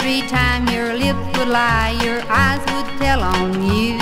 Every time your lips would lie, your eyes would tell on you.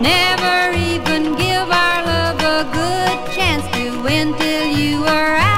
Never even give our love a good chance to win till you were out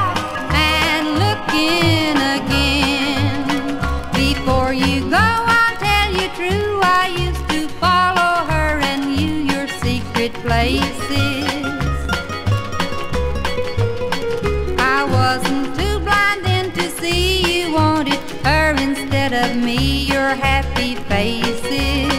faces.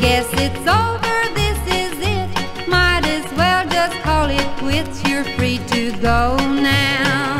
Guess it's over, this is it. Might as well just call it quits, you're free to go now.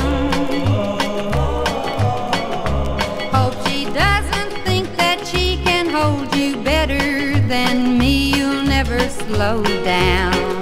Hope she doesn't think that she can hold you better than me, you'll never slow down.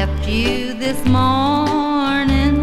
Left you this morning,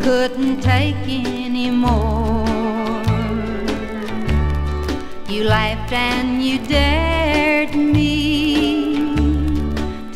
couldn't take any more. You laughed and you dared me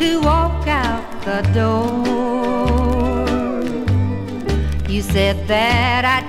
to walk out the door. You said that I'd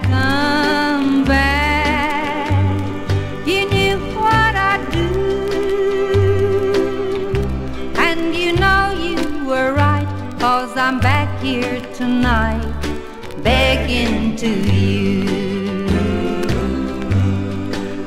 to you.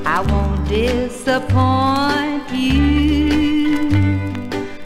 I won't disappoint you.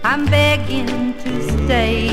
I'm begging to stay.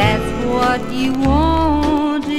That's what you wanted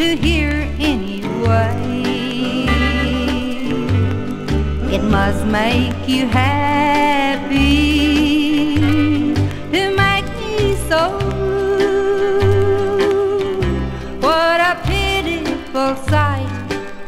to hear anyway. It must make you happy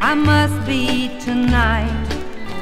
I must be tonight,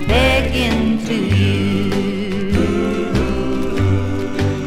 begging to you.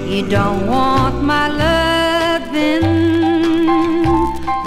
You don't want my loving,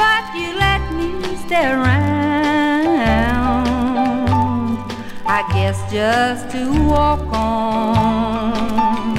but you let me stay around. I guess just to walk on,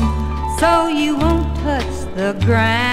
so you won't touch the ground.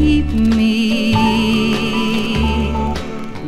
Keep me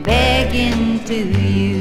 begging to you.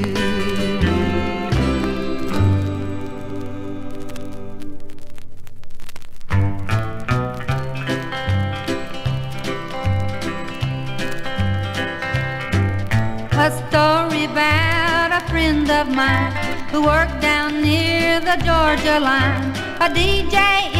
A story about a friend of mine who worked down near the Georgia line, a DJ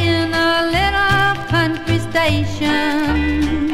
in a little country station.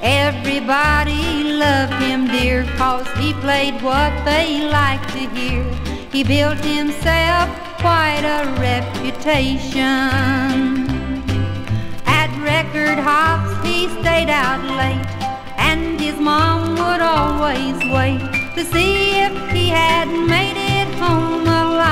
Everybody loved him dear cause he played what they liked to hear. He built himself quite a reputation. At record hops, he stayed out late. And his mom would always wait to see if he had made it home alive.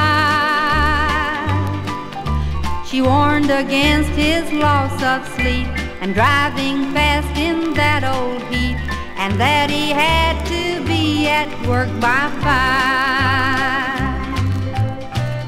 She warned against his loss of sleep and driving fast in that old heap, and that he had to be at work by five.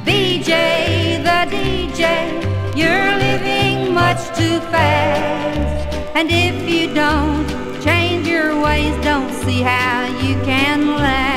BJ the DJ, you're living much too fast, and if you don't change your ways, don't see how you can last.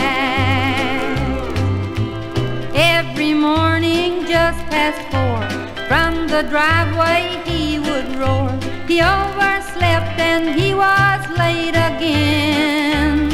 Every morning just past four, from the driveway he would roar. He overslept and he was late again.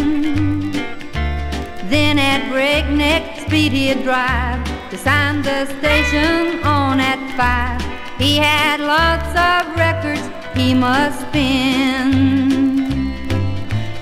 Then at breakneck speed he'd drive to sign the station on at five. He had lots of records he must spin.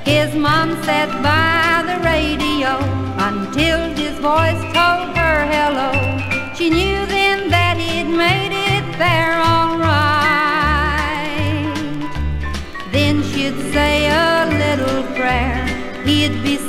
His mom sat by the radio until his voice told her hello.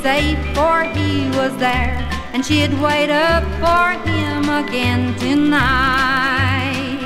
Safe for he was there. And she'd wait up for him again tonight.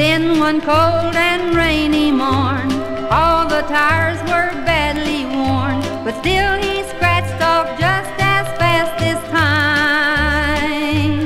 Then one cold and rainy morn, all the tires were badly worn, but still he scratched off just as fast this time.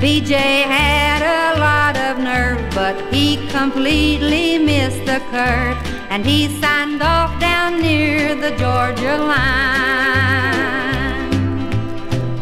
BJ had a lot of nerve, but he completely missed the curve, and he signed off down near the Georgia line.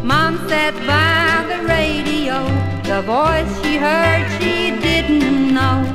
Mom sat by the radio, the voice she heard she didn't know.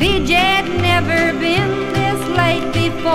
BJ'd never been this late before.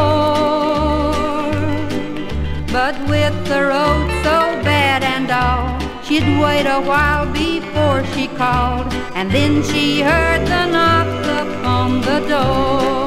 But with the road so bad and all, she'd wait a while before she called. And then she heard the knock upon the door.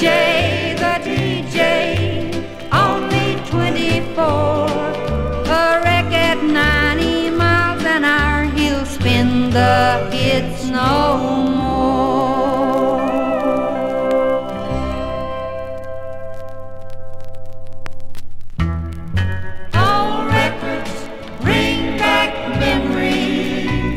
BJ, the DJ, only 24. A wreck at 90 miles an hour, he'll spin the hits no.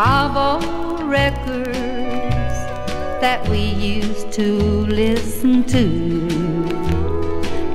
Of old records that we used to listen to.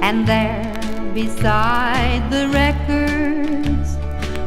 And there beside the records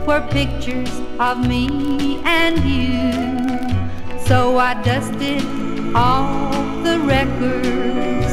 were pictures of me and you. So I dusted off the records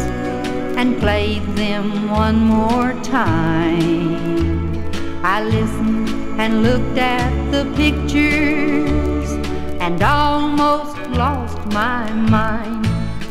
and played them one more time. I listened and looked at the pictures and almost lost my mind.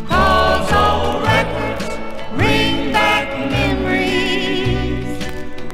Cause old records bring back memories,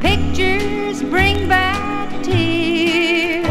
pictures bring back tears.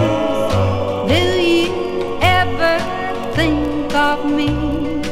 Do you ever think of me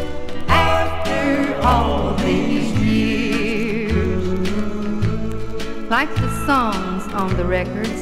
after all these years? Like the songs on the records,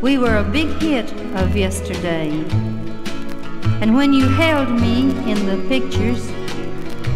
we were a big hit of yesterday. And when you held me in the pictures,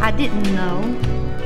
I didn't know,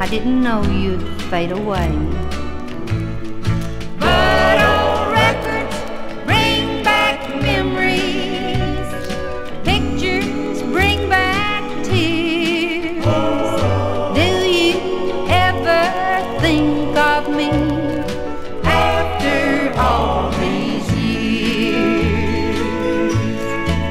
I didn't know you'd fade away.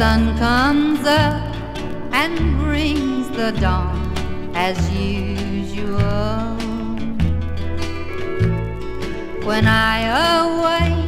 sun comes up and brings the dawn as usual. When I awake,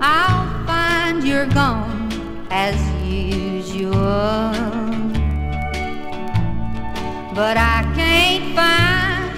I'll find you're gone as usual. But I can't find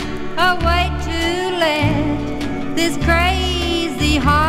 a way to let this crazy heart.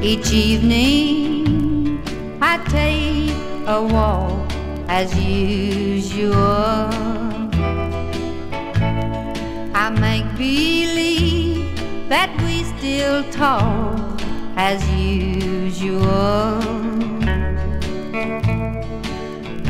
Each evening I take a walk as usual. I make believe that we still talk as usual.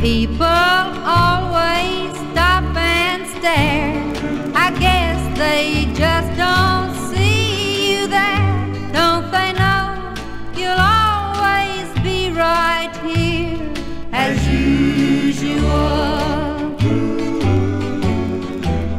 People always stop and stare. I guess they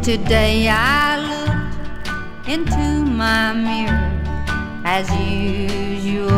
Today I looked into my mirror as usual.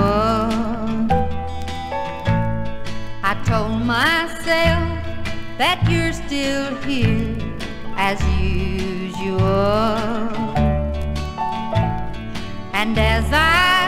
I told myself that you're still here as usual. And as I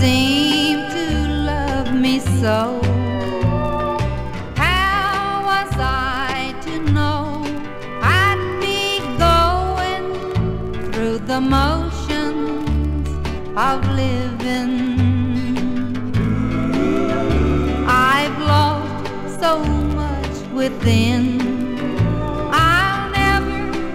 seen.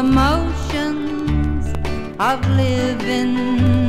the motions of living.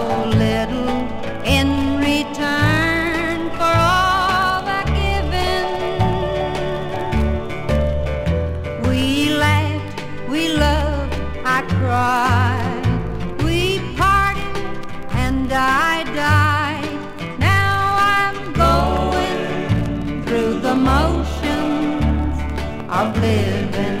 living.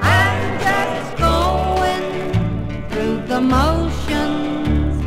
I'm just going through the motions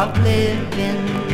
of living.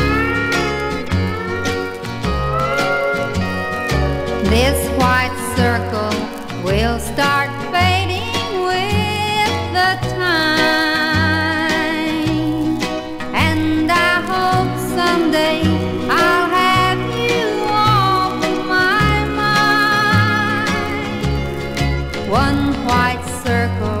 One white circle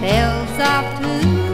tells of two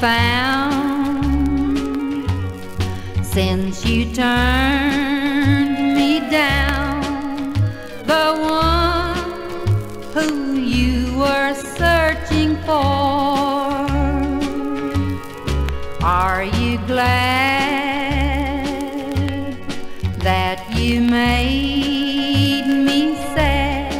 found since you turned.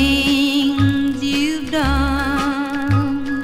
things you've done.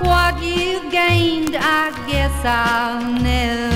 What you've gained, I guess I'll never.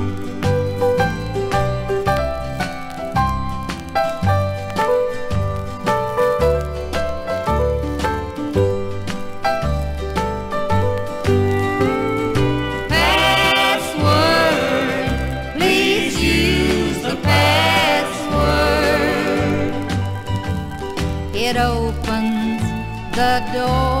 the door.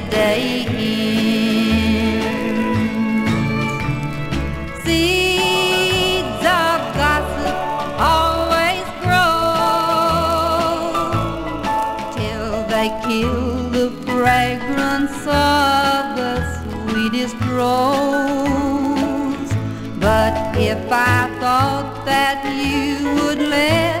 that you would let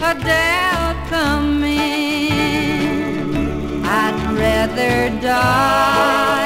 a doubt come in. I'd rather die.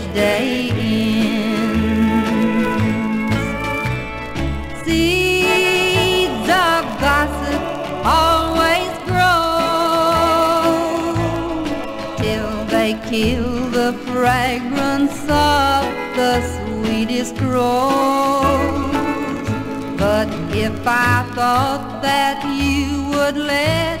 But if I thought that you would let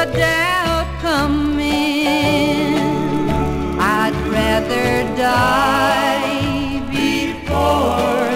a doubt come in, I'd rather die before.